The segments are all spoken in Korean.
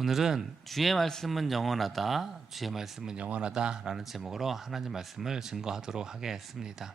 오늘은 주의 말씀은 영원하다, 주의 말씀은 영원하다라는 제목으로 하나님 말씀을 증거하도록 하겠습니다.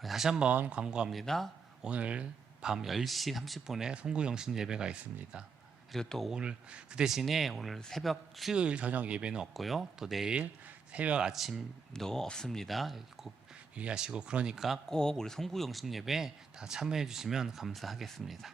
다시 한번 광고합니다. 오늘 밤 10시 30분에 송구영신 예배가 있습니다. 그리고 또 오늘 그 대신에 오늘 새벽 수요일 저녁 예배는 없고요. 또 내일 새벽 아침도 없습니다. 꼭 유의하시고 그러니까 꼭 우리 송구영신 예배 다 참여해 주시면 감사하겠습니다.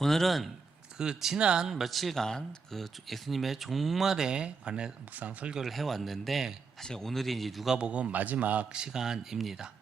오늘은 그 지난 며칠간 그 예수님의 종말에 관해 묵상 설교를 해왔는데 사실 오늘이 이제 누가복음 마지막 시간입니다.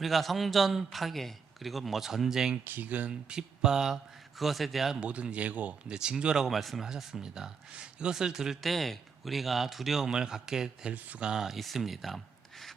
우리가 성전 파괴 그리고 뭐 전쟁, 기근, 핍박 그것에 대한 모든 예고, 근데 징조라고 말씀을 하셨습니다. 이것을 들을 때 우리가 두려움을 갖게 될 수가 있습니다.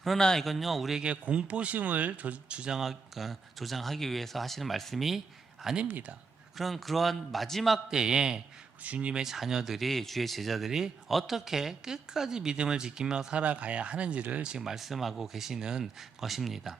그러나 이건요 우리에게 공포심을 조, 주장하, 그러니까 조장하기 위해서 하시는 말씀이 아닙니다. 그런 그러한 마지막 때에 주님의 자녀들이 주의 제자들이 어떻게 끝까지 믿음을 지키며 살아가야 하는지를 지금 말씀하고 계시는 것입니다.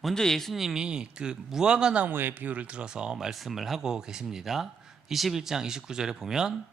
먼저 예수님이 그 무화과 나무의 비유를 들어서 말씀을 하고 계십니다. 21장 29절에 보면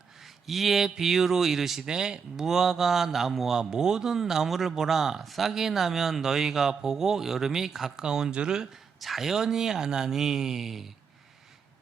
이에 비유로 이르시되 무화과 나무와 모든 나무를 보라 싹이 나면 너희가 보고 여름이 가까운 줄을 자연히 아나니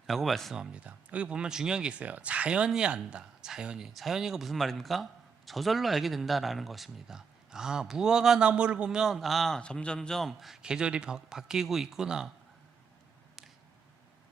라고 말씀합니다. 여기 보면 중요한 게 있어요. 자연이 안다. 자연이. 자연이가 무슨 말입니까? 저절로 알게 된다라는 것입니다. 아, 무화과 나무를 보면 아, 점점점 계절이 바, 바뀌고 있구나.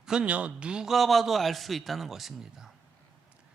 그건요. 누가 봐도 알 수 있다는 것입니다.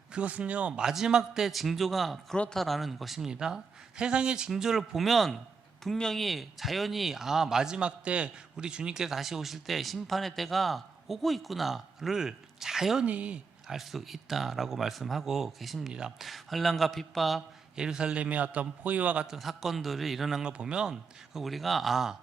그것은요. 마지막 때 징조가 그렇다라는 것입니다. 세상의 징조를 보면 분명히 자연이 아, 마지막 때 우리 주님께서 다시 오실 때 심판의 때가 오고 있구나를 자연히 알 수 있다라고 말씀하고 계십니다. 환란과 핍박, 예루살렘의 어떤 포위와 같은 사건들이 일어난 걸 보면 우리가 아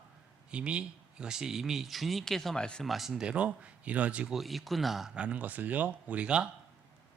이미 이것이 이미 주님께서 말씀하신 대로 이루어지고 있구나라는 것을요 우리가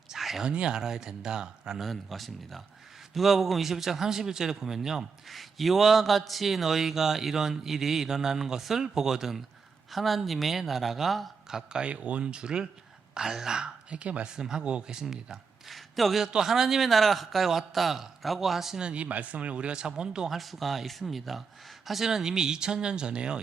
자연히 알아야 된다라는 것입니다. 누가복음 21장 31절에 보면요 이와 같이 너희가 이런 일이 일어나는 것을 보거든 하나님의 나라가 가까이 온 줄을 알라 이렇게 말씀하고 계십니다. 근데 여기서 또 하나님의 나라가 가까이 왔다라고 하시는 이 말씀을 우리가 참 혼동할 수가 있습니다. 사실은 이미 2000년 전에요.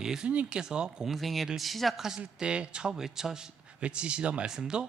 예수님께서 공생애를 시작하실 때 처음 외쳐, 외치시던 말씀도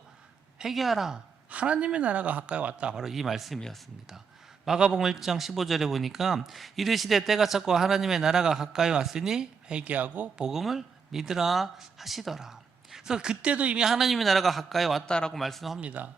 회개하라. 하나님의 나라가 가까이 왔다. 바로 이 말씀이었습니다. 마가복음 1장 15절에 보니까 이르시되 때가 찼고 하나님의 나라가 가까이 왔으니 회개하고 복음을 믿으라 하시더라. 그래서 그때도 이미 하나님의 나라가 가까이 왔다라고 말씀합니다.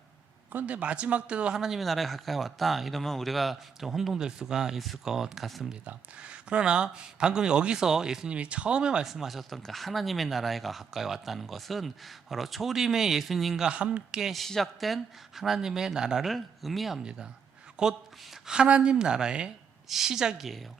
그런데 마지막 때도 하나님의 나라가 가까이 왔다 이러면 우리가 좀 혼동될 수가 있을 것 같습니다. 그러나 방금 여기서 예수님이 처음에 말씀하셨던 그 하나님의 나라가 가까이 왔다는 것은 바로 초림의 예수님과 함께 시작된 하나님의 나라를 의미합니다. 곧 하나님 나라의 시작이에요.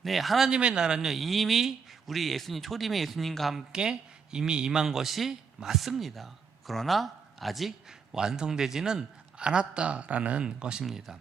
네, 하나님의 나라는요 이미 우리 예수님 초림의 예수님과 함께 이미 임한 것이 맞습니다. 그러나 아직 완성되지는 않았다라는 것입니다.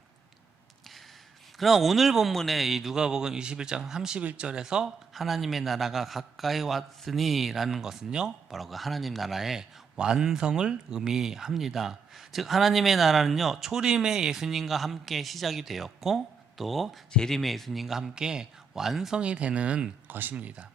그러나 오늘 본문의 이 누가복음 21장 31절에서 하나님의 나라가 가까이 왔으니라는 것은요, 바로 그 하나님 나라의 완성을 의미합니다. 즉 하나님의 나라는요 초림의 예수님과 함께 시작이 되었고 또 재림의 예수님과 함께 완성이 되는 것입니다.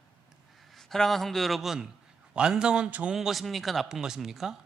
사랑하는 성도 여러분, 완성은 좋은 것입니까? 나쁜 것입니까?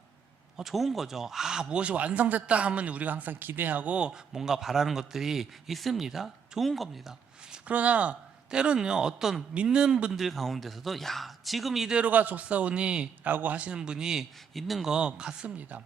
어, 좋은 거죠. 아, 무엇이 완성됐다 하면 우리가 항상 기대하고 뭔가 바라는 것들이 있습니다. 좋은 겁니다. 그러나 때로는요, 어떤 믿는 분들 가운데서도 야, 지금 이대로가 좋사오니 라고 하시는 분이 있는 것 같습니다.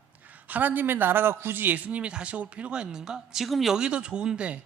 하나님의 나라가 굳이 예수님이 다시 올 필요가 있는가? 지금 여기도 좋은데.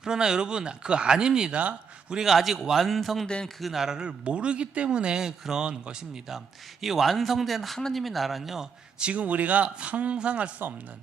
그러나 여러분, 그 아닙니다. 우리가 아직 완성된 그 나라를 모르기 때문에 그런 것입니다. 이 완성된 하나님의 나라는요, 지금 우리가 상상할 수 없는,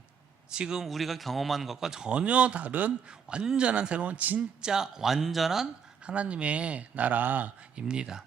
지금 우리가 경험하는 것과 전혀 다른 완전한 새로운 진짜 완전한 하나님의 나라입니다.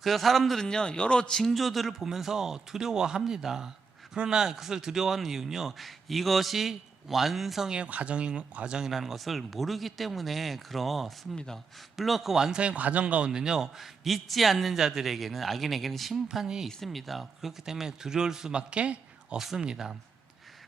그래서 사람들은요, 여러 징조들을 보면서 두려워합니다. 그러나 그것을 두려워하는 이유는요, 이것이 완성의 과정인, 과정이라는 것을 모르기 때문에 그렇습니다. 물론 그 완성의 과정 가운데는요, 믿지 않는 자들에게는, 악인에게는 심판이 있습니다. 그렇기 때문에 두려울 수밖에 없습니다.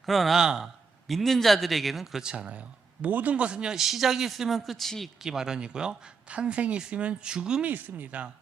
그러나 믿는 자들에게는 그렇지 않아요. 모든 것은요 시작이 있으면 끝이 있기 마련이고요 탄생이 있으면 죽음이 있습니다.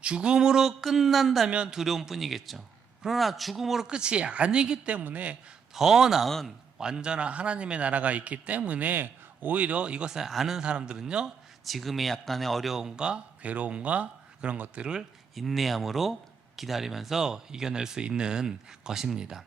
죽음으로 끝난다면 두려움뿐이겠죠. 그러나 죽음으로 끝이 아니기 때문에 더 나은 완전한 하나님의 나라가 있기 때문에 오히려 이것을 아는 사람들은요 지금의 약간의 어려움과 괴로움과 그런 것들을 인내함으로 기다리면서 이겨낼 수 있는 것입니다.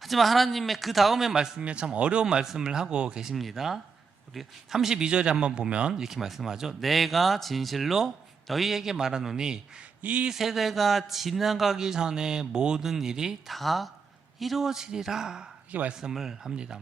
하지만 하나님의 그 다음의 말씀이 참 어려운 말씀을 하고 계십니다. 우리 32절에 한번 보면 이렇게 말씀하죠. 내가 진실로 너희에게 말하노니 이 세대가 지나가기 전에 모든 일이 다 이루어지리라 이렇게 말씀을 합니다.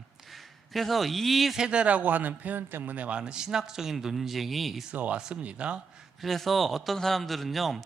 그래서 이 세대라고 하는 표현 때문에 많은 신학적인 논쟁이 있어 왔습니다. 그래서 어떤 사람들은요,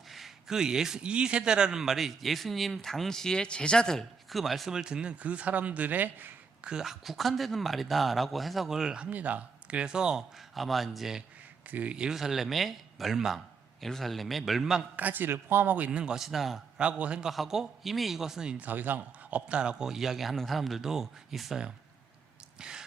그 예수, 이 세대라는 말이 예수님 당시의 제자들, 그 말씀을 듣는 그 사람들의 그 국한되는 말이다라고 해석을 합니다. 그래서 아마 이제 그 예루살렘의 멸망, 예루살렘의 멸망까지를 포함하고 있는 것이다라고 생각하고 이미 이것은 더 이상 없다라고 이야기하는 사람들도 있어요.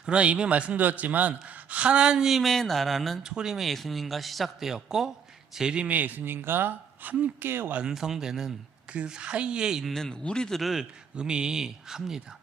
그러나 이미 말씀드렸지만 하나님의 나라는 초림의 예수님과 시작되었고 재림의 예수님과 함께 완성되는 그 사이에 있는 우리들을 의미합니다.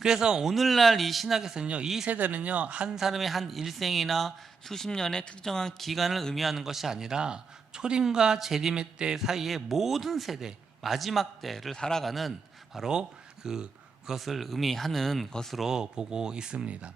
그래서 오늘날 이 신학에서는요, 이 세대는요, 한 사람의 한 일생이나 수십 년의 특정한 기간을 의미하는 것이 아니라 초림과 재림의 때 사이의 모든 세대, 마지막 때를 살아가는 바로 그 그것을 의미하는 것으로 보고 있습니다.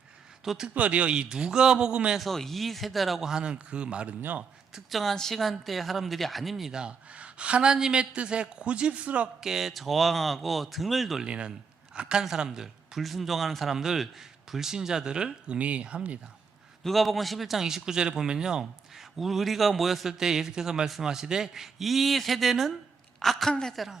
또 특별히요, 이 누가복음에서 이 세대라고 하는 그 말은요, 특정한 시간대의 사람들이 아닙니다. 하나님의 뜻에 고집스럽게 저항하고 등을 돌리는 악한 사람들, 불순종하는 사람들, 불신자들을 의미합니다. 누가복음 11장 29절에 보면요. 우리가 모였을 때 예수께서 말씀하시되 이 세대는 악한 세대라.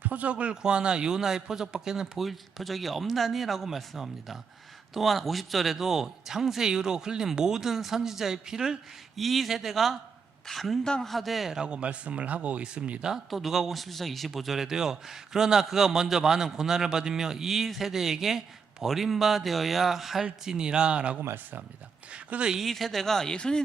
표적을 구하나 요나의 표적밖에는 보일 표적이 없나니라고 말씀합니다. 또한 50절에도 창세 이후로 흘린 모든 선지자의 피를 이 세대가 담당하되라고 말씀을 하고 있습니다. 또 누가복음 11장 25절에도요. 그러나 그가 먼저 많은 고난을 받으며 이 세대에게 버림받아야 할지니라라고 말씀합니다. 그래서 이 세대가 예수님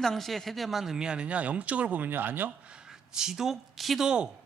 당시의 세대만 의미하느냐? 영적으로 보면요. 아니요. 지독히도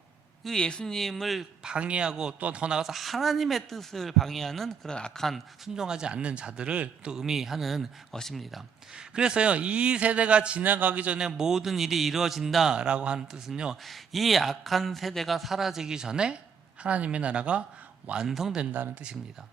그 예수님을 방해하고 또 더 나아가서 하나님의 뜻을 방해하는 그런 악한 순종하지 않는 자들을 또 의미하는 것입니다. 그래서요 이 세대가 지나가기 전에 모든 일이 이루어진다라고 하는 뜻은요 이 악한 세대가 사라지기 전에 하나님의 나라가 완성된다는 뜻입니다.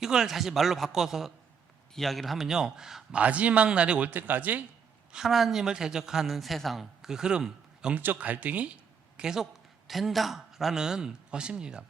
이걸 다시 말로 바꿔서 이야기를 하면요 마지막 날이 올 때까지 하나님을 대적하는 세상 그 흐름 영적 갈등이 계속 된다라는 것입니다.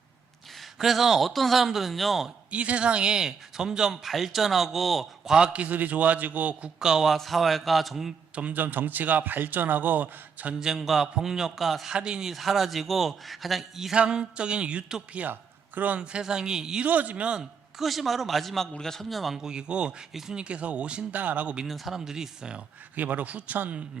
그래서 어떤 사람들은요, 이 세상에 점점 발전하고 과학기술이 좋아지고 국가와 사회가 정, 점점 정치가 발전하고 전쟁과 폭력과 살인이 사라지고 가장 이상적인 유토피아 그런 세상이 이루어지면 그것이 바로 마지막 우리가 천년 왕국이고 예수님께서 오신다라고 믿는 사람들이 있어요. 그게 바로 후천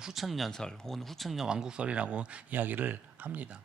후천년설 혹은 후천년 왕국설이라고 이야기를 합니다.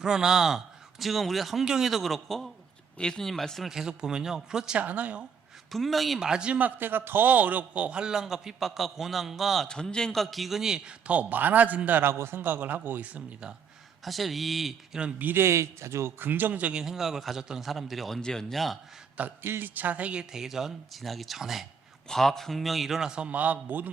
그러나 지금 우리가 성경에도 그렇고 예수님 말씀을 계속 보면요. 그렇지 않아요. 분명히 마지막 때가 더 어렵고 환란과 핍박과 고난과 전쟁과 기근이 더 많아진다라고 생각을 하고 있습니다. 사실 이 이런 미래에 아주 긍정적인 생각을 가졌던 사람들이 언제였냐? 딱 1, 2차 세계 대전 지나기 전에 과학 혁명이 일어나서 막 모든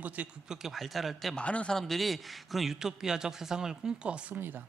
것들이 급격히 발달할 때 많은 사람들이 그런 유토피아적 세상을 꿈꿨습니다.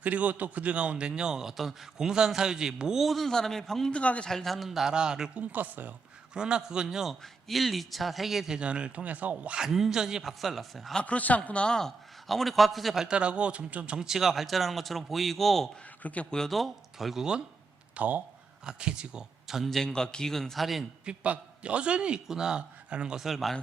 그리고 또 그들 가운데는요 어떤 공산사회주의 모든 사람이 평등하게 잘 사는 나라를 꿈꿨어요. 그러나 그건요 1, 2차 세계 대전을 통해서 완전히 박살났어요. 아 그렇지 않구나. 아무리 과학 기술이 발달하고 점점 정치가 발전하는 것처럼 보이고 그렇게 보여도 결국은 더 악해지고 전쟁과 기근, 살인, 핍박 여전히 있구나라는 것을 많은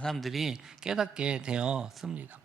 사람들이 깨닫게 되었습니다.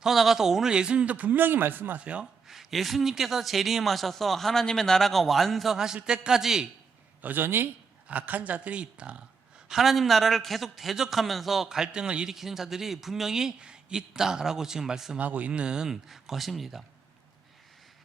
더 나가서 오늘 예수님도 분명히 말씀하세요. 예수님께서 재림하셔서 하나님의 나라가 완성하실 때까지 여전히 악한 자들이 있다. 하나님 나라를 계속 대적하면서 갈등을 일으키는 자들이 분명히 있다라고 지금 말씀하고 있는 것입니다.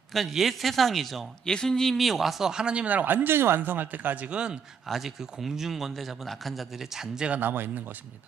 그러니까 옛 세상이죠. 예수님이 와서 하나님의 나라 를 완전히 완성할 때까지는 아직 그 공중건대 잡은 악한 자들의 잔재가 남아 있는 것입니다.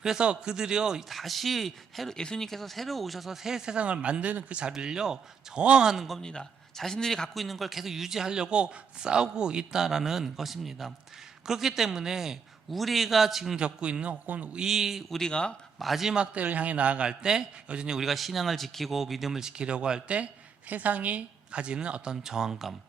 그래서 그들이요 다시 예수님께서 새로 오셔서 새 세상을 만드는 그 자리를요 저항하는 겁니다. 자신들이 갖고 있는 걸 계속 유지하려고 싸우고 있다라는 것입니다. 그렇기 때문에 우리가 지금 겪고 있는 혹은 이 우리가 마지막 때를 향해 나아갈 때 여전히 우리가 신앙을 지키고 믿음을 지키려고 할 때 세상이 가지는 어떤 저항감,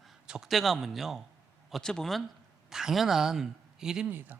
적대감은요 어찌 보면 당연한 일입니다.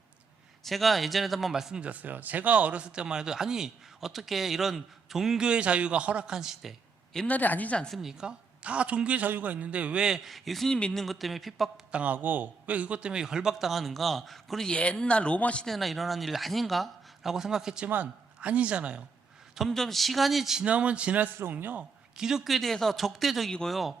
제가 예전에도 한번 말씀드렸어요. 제가 어렸을 때만 해도 아니 어떻게 이런 종교의 자유가 허락한 시대 옛날에 아니지 않습니까? 다 종교의 자유가 있는데 왜 예수님 믿는 것 때문에 핍박당하고 왜 이것 때문에 결박당하는가? 그런 옛날 로마 시대나 일어난 일 아닌가라고 생각했지만 아니잖아요. 점점 시간이 지나면 지날수록요 기독교에 대해서 적대적이고요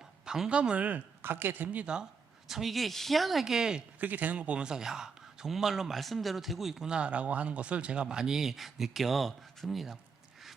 반감을 갖게 됩니다. 참 이게 희한하게 그렇게 되는 걸 보면서 야 정말로 말씀대로 되고 있구나라고 하는 것을 제가 많이 느꼈습니다.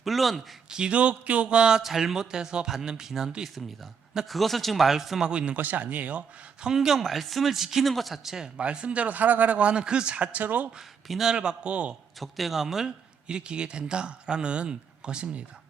물론 기독교가 잘못해서 받는 비난도 있습니다. 나 그것을 지금 말씀하고 있는 것이 아니에요. 성경 말씀을 지키는 것 자체, 말씀대로 살아가려고 하는 그 자체로 비난을 받고 적대감을 일으키게 된다라는 것입니다.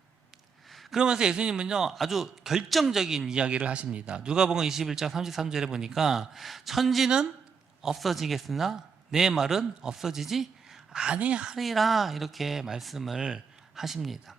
그러면서 예수님은요 아주 결정적인 이야기를 하십니다. 누가복음 21장 33절에 보니까 천지는 없어지겠으나 내 말은 없어지지 아니하리라 이렇게 말씀을 하십니다.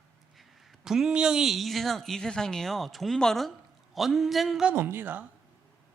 분명히 이 세상 이 세상에요 종말은 언젠간 옵니다.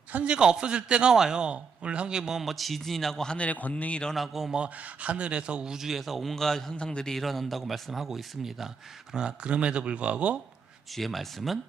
천지가 없어질 때가 와요. 오늘 성경에 보면 뭐 지진이 나고 하늘에 권능이 일어나고 뭐 하늘에서 우주에서 온갖 현상들이 일어난다고 말씀하고 있습니다. 그러나 그럼에도 불구하고 주의 말씀은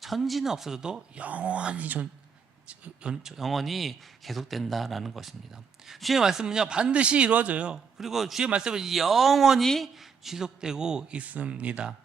천지는 없어져도 영원히 존, 전- 영원히 계속된다라는 것입니다. 주의 말씀은요 반드시 이루어져요. 그리고 주의 말씀은 영원히 지속되고 있습니다.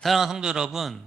사랑하는 성도 여러분,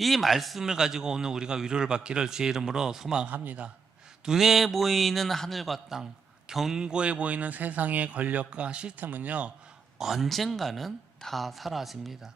이 말씀을 가지고 오늘 우리가 위로를 받기를 주의 이름으로 소망합니다. 눈에 보이는 하늘과 땅, 견고해 보이는 세상의 권력과 시스템은요 언젠가는 다 사라집니다.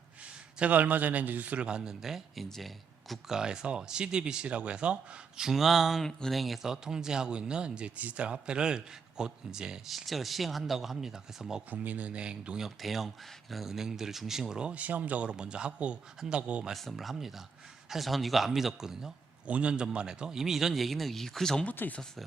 제가 얼마 전에 이제 뉴스를 봤는데 이제 국가에서 CDBC라고 해서 중앙은행에서 통제하고 있는 이제 디지털 화폐를 곧 이제 실제로 시행한다고 합니다. 그래서 뭐 국민은행, 농협 대형 이런 은행들을 중심으로 시험적으로 먼저 하고 한다고 말씀을 합니다. 사실 저는 이거 안 믿었거든요. 5년 전만 해도 이미 이런 얘기는 이- 그 전부터 있었어요.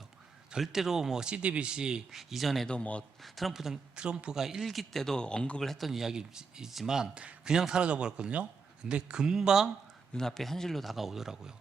절대로 뭐 CDBC 이전에도 뭐 트럼프 등 트럼프가 일기 때도 언급을 했던 이야기이지만 그냥 사라져 버렸거든요. 근데 금방 눈앞에 현실로 다가오더라고요.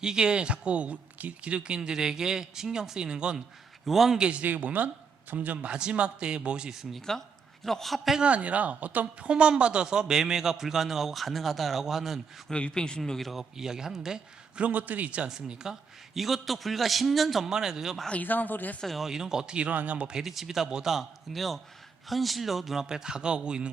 이게 자꾸 기, 기독교인들에게 신경 쓰이는 건 요한계시록에 보면 점점 마지막 때에 무엇이 있습니까? 이런 화폐가 아니라 어떤 표만 받아서 매매가 불가능하고 가능하다라고 하는 우리가 666이라고 이야기하는데 그런 것들이 있지 않습니까? 이것도 불과 10년 전만 해도요 막 이상한 소리 했어요. 이런 거 어떻게 일어나냐 뭐 베리집이다 뭐다. 근데요 현실로 눈앞에 다가오고 있는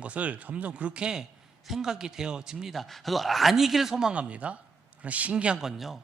것을 점점 그렇게 생각이 되어집니다. 저도 아니길 소망합니다. 그러나 신기한 건요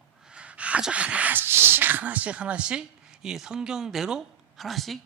아주 하나씩 하나씩 하나씩 이 성경대로 하나씩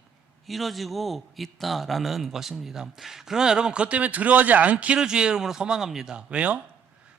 이루어지고 있다라는 것입니다. 그러나 여러분 그것 때문에 두려워하지 않기를 주의 이름으로 소망합니다. 왜요?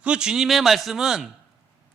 그 주님의 말씀은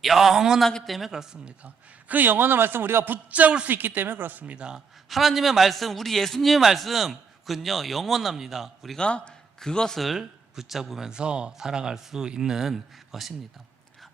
영원하기 때문에 그렇습니다. 그 영원한 말씀 우리가 붙잡을 수 있기 때문에 그렇습니다. 하나님의 말씀, 우리 예수님의 말씀, 그건요 영원합니다. 우리가 그것을 붙잡으면서 살아갈 수 있는 것입니다.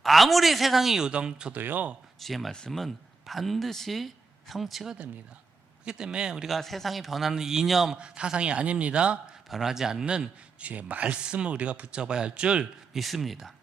아무리 세상이 요동쳐도요 주의 말씀은 반드시 성취가 됩니다. 그렇기 때문에 우리가 세상이 변하는 이념 사상이 아닙니다. 변하지 않는 주의 말씀을 우리가 붙잡아야 할 줄 믿습니다.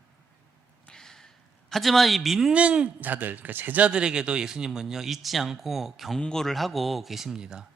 하지만 이 믿는 자들, 그러니까 제자들에게도 예수님은요 잊지 않고 경고를 하고 계십니다.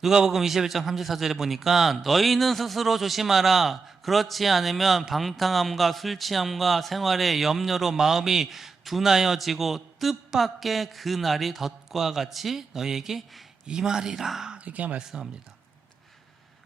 누가복음 21장 34절에 보니까 너희는 스스로 조심하라. 그렇지 않으면 방탕함과 술 취함과 생활의 염려로 마음이 둔하여지고 뜻밖의 그 날이 덫과 같이 너희에게 임하리라 이렇게 말씀합니다.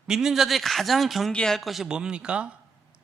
믿는 자들이 가장 경계해야 할 것이 뭡니까?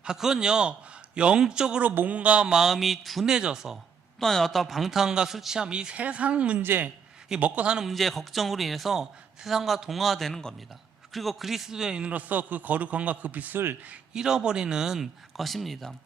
아, 그건요 영적으로 몸과 마음이 둔해져서 또한 어떤 방탕과 술 취함 이 세상 문제 이 먹고 사는 문제의 걱정으로 인해서 세상과 동화되는 겁니다. 그리고 그리스도인으로서 그 거룩함과 그 빛을 잃어버리는 것입니다.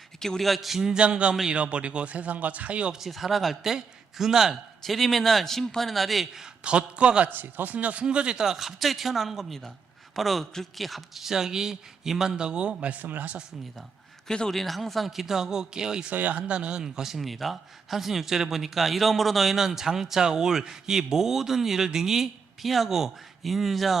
이렇게 우리가 긴장감을 잃어버리고 세상과 차이 없이 살아갈 때 그날 재림의 날 심판의 날이 덫과 같이 덫은요 숨겨져 있다가 갑자기 튀어나오는 겁니다. 바로 그렇게 갑자기 임한다고 말씀을 하셨습니다. 그래서 우리는 항상 기도하고 깨어 있어야 한다는 것입니다. 36절에 보니까 이러므로 너희는 장차 올 이 모든 일을 능히 피하고 인자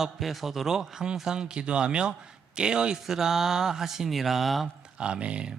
앞에 서도록 항상 기도하며 깨어 있으라 하시니라. 아멘.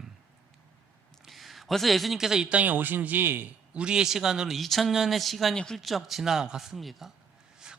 벌써 예수님께서 이 땅에 오신 지 우리의 시간으로는 2000년의 시간이 훌쩍 지나갔습니다.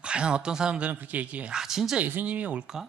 과연 어떤 사람들은 그렇게 얘기해요. 야, 진짜 예수님이 올까?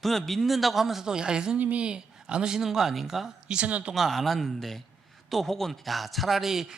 분명 믿는다고 하면서도 야, 예수님이 안 오시는 거 아닌가? 2000년 동안 안 왔는데 또 혹은 야, 차라리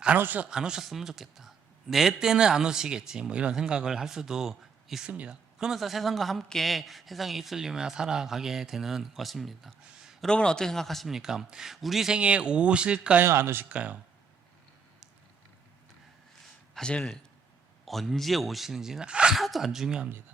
안, 오셨, 안 오셨으면 좋겠다. 내 때는 안 오시겠지. 뭐 이런 생각을 할 수도 있습니다. 그러면서 세상과 함께 세상에 있으려면 살아가게 되는 것입니다. 여러분 어떻게 생각하십니까? 우리 생에 오실까요? 안 오실까요? 사실 언제 오시는지는 하나도 안 중요합니다.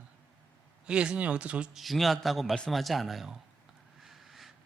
예수님 여기서 중요하다고 말씀하지 않아요.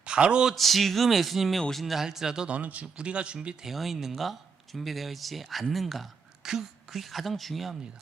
바로 지금 예수님이 오신다 할지라도 너는 주, 우리가 준비되어 있는가? 준비되어 있지 않는가? 그, 그게 가장 중요합니다.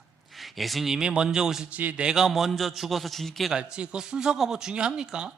예수님이 먼저 오실지 내가 먼저 죽어서 주님께 갈지 그 순서가 뭐 중요합니까?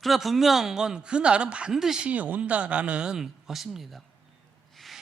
그러나 분명한 건 그 날은 반드시 온다라는 것입니다.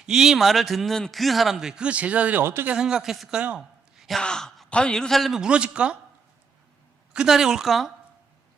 이 말을 듣는 그 사람들, 그 제자들이 어떻게 생각했을까요? 야, 과연 예루살렘이 무너질까? 그날이 올까?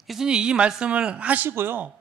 예수님 이 말씀을 하시고요.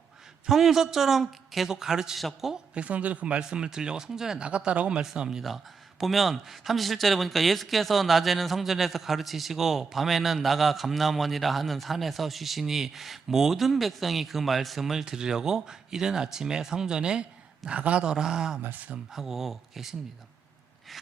평소처럼 계속 가르치셨고 백성들은 그 말씀을 들려고 성전에 나갔다라고 말씀합니다. 보면 37절에 보니까 예수께서 낮에는 성전에서 가르치시고 밤에는 나가 감남원이라 하는 산에서 쉬시니 모든 백성이 그 말씀을 들으려고 이른 아침에 성전에 나가더라 말씀하고 계십니다.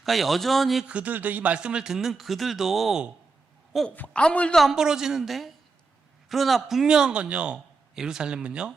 그러니까 여전히 그들도 이 말씀을 듣는 그들도 어, 아무 일도 안 벌어지는데 그러나 분명한 건요 예루살렘은요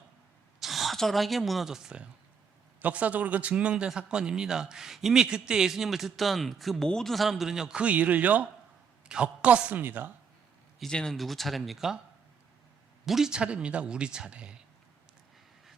처절하게 무너졌어요. 역사적으로 그건 증명된 사건입니다. 이미 그때 예수님을 듣던 그 모든 사람들은요 그 일을요 겪었습니다. 이제는 누구 차례입니까? 우리 차례입니다. 우리 차례.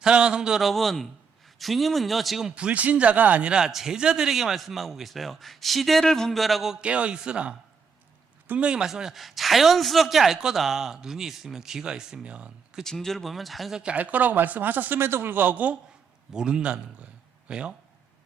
사랑하는 성도 여러분, 주님은요, 지금 불신자가 아니라 제자들에게 말씀하고 계세요. 시대를 분별하고 깨어 있으라. 분명히 말씀하죠. 자연스럽게 알 거다. 눈이 있으면, 귀가 있으면. 그 징조를 보면 자연스럽게 알 거라고 말씀하셨음에도 불구하고 모른다는 거예요. 왜요?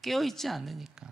깨어 있지 않으니까.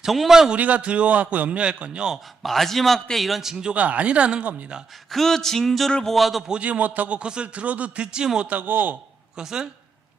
정말 우리가 두려워하고 염려할 건요, 마지막 때 이런 징조가 아니라는 겁니다. 그 징조를 보아도 보지 못하고, 그것을 들어도 듣지 못하고, 그것을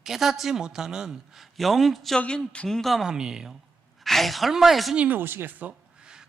깨닫지 못하는 영적인 둔감함이에요. 아이, 설마 예수님이 오시겠어?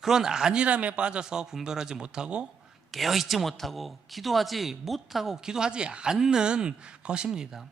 그런 안일함에 빠져서 분별하지 못하고, 깨어있지 못하고, 기도하지 못하고, 기도하지 않는 것입니다.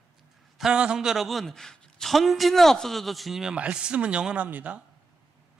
사랑하는 성도 여러분, 천지는 없어져도 주님의 말씀은 영원합니다.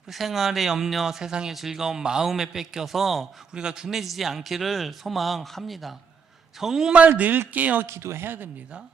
생활의 염려, 세상의 즐거움, 마음에 뺏겨서 우리가 둔해지지 않기를 소망합니다. 정말 늘 깨어 기도해야 됩니다.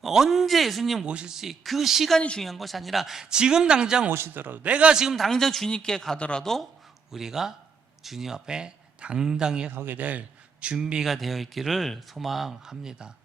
언제 예수님 오실지 그 시간이 중요한 것이 아니라 지금 당장 오시더라도 내가 지금 당장 주님께 가더라도 우리가 주님 앞에 당당히 서게 될 준비가 되어 있기를 소망합니다.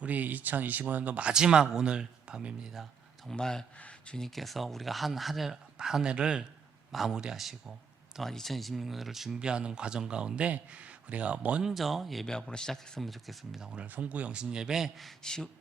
우리 2025년도 마지막 오늘 밤입니다. 정말 주님께서 우리가 한, 한, 해를 마무리하시고 또한 2026년을 준비하는 과정 가운데 우리가 먼저 예배하고 시작했으면 좋겠습니다. 오늘 송구 영신 예배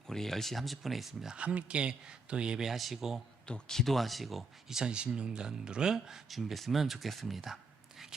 우리 10시 30분에 있습니다. 함께 또 예배하시고 또 기도하시고 2026년도를 준비했으면 좋겠습니다.